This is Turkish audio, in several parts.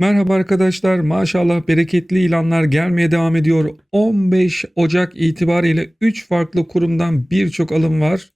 Merhaba arkadaşlar. Maşallah bereketli ilanlar gelmeye devam ediyor. 15 Ocak itibariyle 3 farklı kurumdan birçok alım var.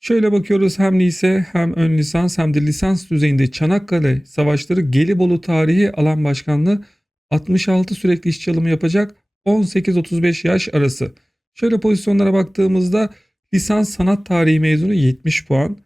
Şöyle bakıyoruz hem lise hem ön lisans hem de lisans düzeyinde Çanakkale Savaşları Gelibolu Tarihi Alan Başkanlığı 66 sürekli işçi alımı yapacak 18-35 yaş arası. Şöyle pozisyonlara baktığımızda lisans sanat tarihi mezunu 70 puan.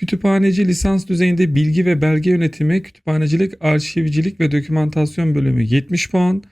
Kütüphaneci lisans düzeyinde bilgi ve belge yönetimi, kütüphanecilik, arşivcilik ve dokümantasyon bölümü 70 puan.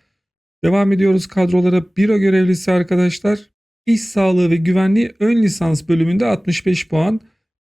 Devam ediyoruz kadrolara. Büro görevlisi arkadaşlar. İş sağlığı ve güvenliği ön lisans bölümünde 65 puan.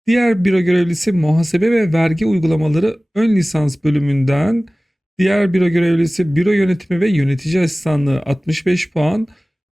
Diğer büro görevlisi muhasebe ve vergi uygulamaları ön lisans bölümünden. Diğer büro görevlisi büro yönetimi ve yönetici asistanlığı 65 puan.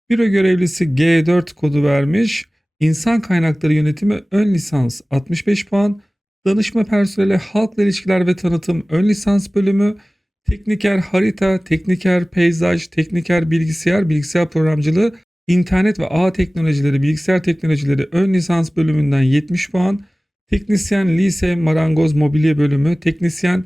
Büro görevlisi G4 kodu vermiş. İnsan kaynakları yönetimi ön lisans 65 puan. Danışma personeli halkla ilişkiler ve tanıtım ön lisans bölümü. Tekniker harita, tekniker peyzaj, tekniker bilgisayar, bilgisayar programcılığı, internet ve ağ teknolojileri, bilgisayar teknolojileri ön lisans bölümünden 70 puan. Teknisyen lise marangoz mobilya bölümü, teknisyen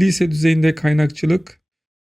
lise düzeyinde kaynakçılık,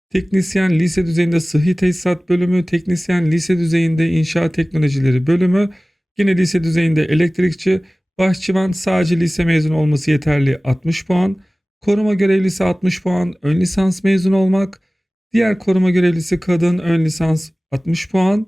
teknisyen lise düzeyinde sıhhi tesisat bölümü, teknisyen lise düzeyinde inşaat teknolojileri bölümü, Yine lise düzeyinde elektrikçi, bahçıvan sadece lise mezunu olması yeterli 60 puan. Koruma görevlisi 60 puan, ön lisans mezunu olmak. Diğer koruma görevlisi kadın ön lisans 60 puan.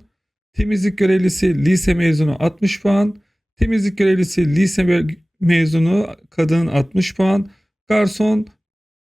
Temizlik görevlisi lise mezunu 60 puan. Temizlik görevlisi lise me- mezunu kadın 60 puan. Garson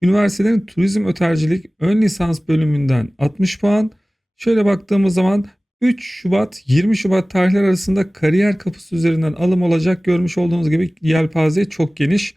üniversitelerin turizm ötercilik ön lisans bölümünden 60 puan. Şöyle baktığımız zaman 3 Şubat 20 Şubat tarihler arasında kariyer kapısı üzerinden alım olacak. Görmüş olduğunuz gibi yelpaze çok geniş.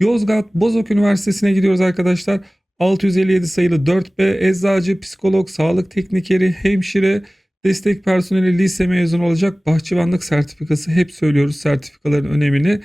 Yozgat Bozok Üniversitesi'ne gidiyoruz arkadaşlar. 657 sayılı 4B eczacı, psikolog, sağlık teknikeri, hemşire, destek personeli lise mezunu olacak. Bahçıvanlık sertifikası hep söylüyoruz sertifikaların önemini.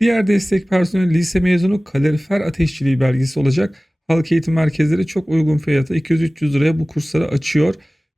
Diğer destek personeli lise mezunu kalorifer ateşçiliği belgesi olacak. Halk eğitim merkezleri çok uygun fiyata 200-300 liraya bu kursları açıyor.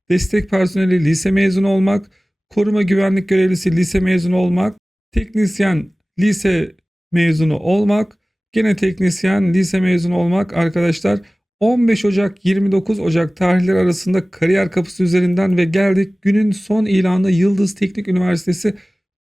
Destek personeli lise mezunu olmak, koruma güvenlik görevlisi lise mezunu olmak, teknisyen lise mezunu olmak, gene teknisyen lise mezunu olmak arkadaşlar 15 Ocak 29 Ocak tarihleri arasında kariyer kapısı üzerinden ve geldik günün son ilanı Yıldız Teknik Üniversitesi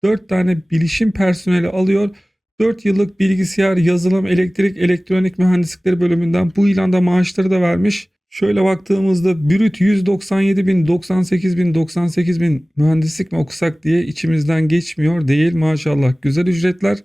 4 tane bilişim personeli alıyor. 4 yıllık bilgisayar, yazılım, elektrik, elektronik mühendislikleri bölümünden bu ilanda maaşları da vermiş. Şöyle baktığımızda brüt 197 bin, 98 bin, 98 bin mühendislik mi okusak diye içimizden geçmiyor değil maşallah. Güzel ücretler.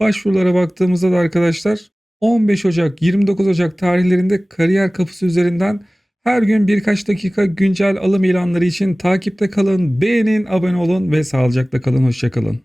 Başvurulara baktığımızda da arkadaşlar 15 Ocak 29 Ocak tarihlerinde kariyer kapısı üzerinden her gün birkaç dakika güncel alım ilanları için takipte kalın, beğenin, abone olun ve sağlıcakla kalın. Hoşçakalın.